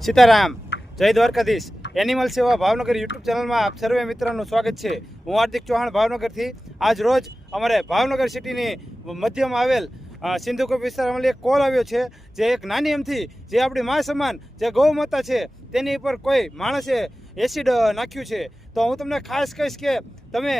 સીતારામ. જય દ્વારકાધીશ. એનિમલ સેવા ભાવનગર યુટ્યુબ ચેનલમાં આપ સર્વે મિત્રોનું સ્વાગત છે. હું હાર્દિક ચૌહાણ ભાવનગરથી. આજ રોજ અમારે ભાવનગર સિટીની મધ્યમાં આવેલ અ, સિંધુ કુપ વિસ્તારમાં એક કોલ આવ્યો છે જે એક નાની એમથી જે આપણી મા સમાન જે ગૌ માતા છે તેની ઉપર કોઈ માણસે એસિડ નાખ્યું છે. તો હું તમને ખાસ કહીશ કે તમે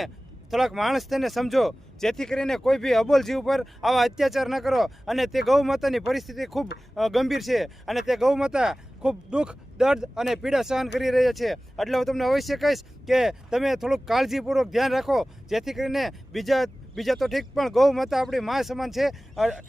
થોડાક માણસ તેને સમજો. જેથી કરીને કોઈ બી અબોલ જીવ પર આવા અત્યાચાર ન કરો. અને તે ગૌ માતાની પરિસ્થિતિ ખૂબ ગંભીર છે. અને તે ગૌ માતા ખૂબ દુઃખ, દર્દ અને પીડા સહન કરી રહ્યા છે. એટલે હું તમને અવશ્ય કહીશ કે તમે થોડુંક કાળજીપૂર્વક ધ્યાન રાખો. જેથી કરીને બીજા બીજા તો ઠીક, પણ ગૌ માતા આપણી મા સમાન છે.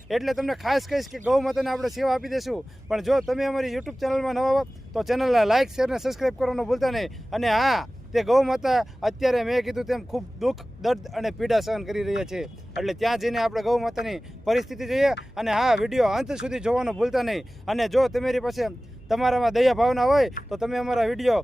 એટલે તમને ખાસ કહીશ કે ગૌ માતાને આપણે સેવા આપી દઈશું પણ જો તમે અમારી યુટ્યુબ ચેનલમાં નવા હો, તો ચેનલને લાઇક શેર અને સબસ્ક્રાઈબ કરવાનું ભૂલતા નહીં. અને હા તે ગૌ માતા અત્યારે મેં કીધું તેમ ખૂબ દુઃખ, દર્દ અને પીડા સહન કરી રહ્યા છે. એટલે ત્યાં જઈને આપણે ગૌ માતાની પરિસ્થિતિ જોઈએ અને હા, વીડિયો અંત સુધી જોવાનું ભૂલતા નહીં. અને જો તમારી પાસે તમારામાં દયા ભાવના હોય, તો તમે અમારા વીડિયો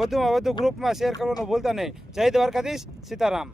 વધુમાં વધુ ગ્રુપમાં શેર કરવાનું ભૂલતા નહીં. જય દ્વારકાધીશ, સીતારામ.